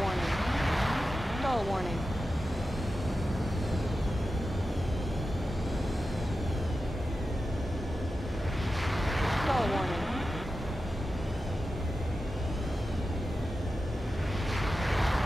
Stall warning. Stall warning. Stall warning.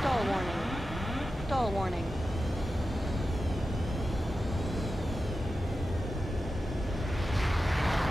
Stall warning. Stall warning.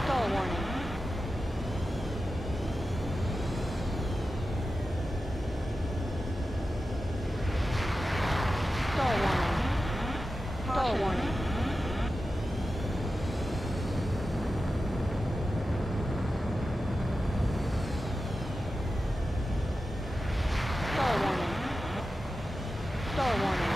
Stall warning. Stall warning. Stall warning. Stall warning.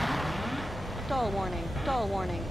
Stall warning. Stall warning.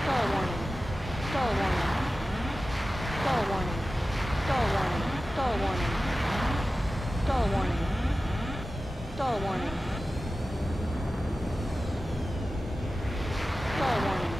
Stall warning. Stall warning. Stall warning. Stall warning. Stall warning. Stall warning. Stall warning. Stall warning.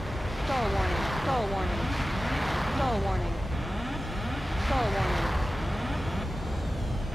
Stall warning. Stall warning. Stall warning. Stall warning.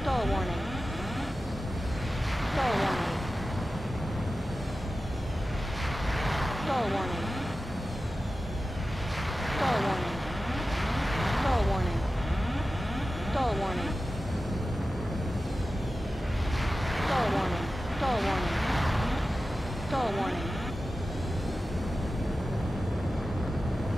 Stall warning. Stall warning. Stall warning. Stall warning. Stall warning. Stall warning. Stall warning. Stall warning. Stall warning.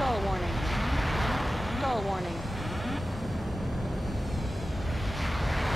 Stall warning. Stall warning.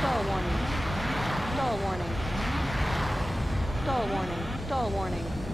Stall warning. Stall warning. Stall warning. Stall warning.